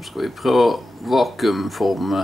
Nå skal vi prøve å vakuumforme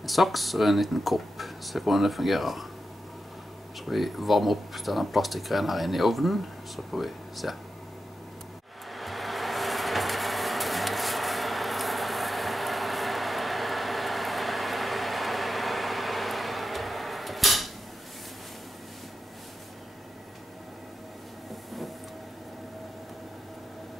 en saks og en liten kopp. Se hvordan det fungerer. Så skal vi varme opp denne plastikkgreien her inne i ovnen, så får vi se.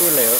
Julio.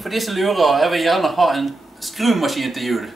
For de som lurer, jeg vil gjerne ha en skrumaskin til jul.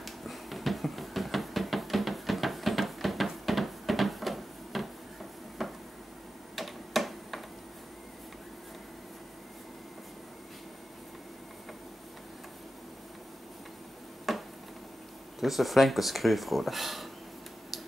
Du er så flink å skru, Frode.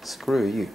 Screw you.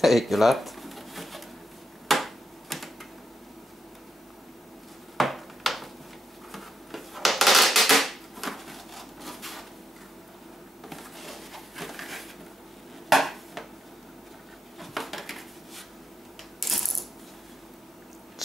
Det gikk jo lett.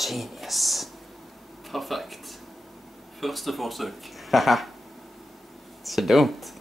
Genius. Perfekt. Første forsøk. Haha. Så dumt.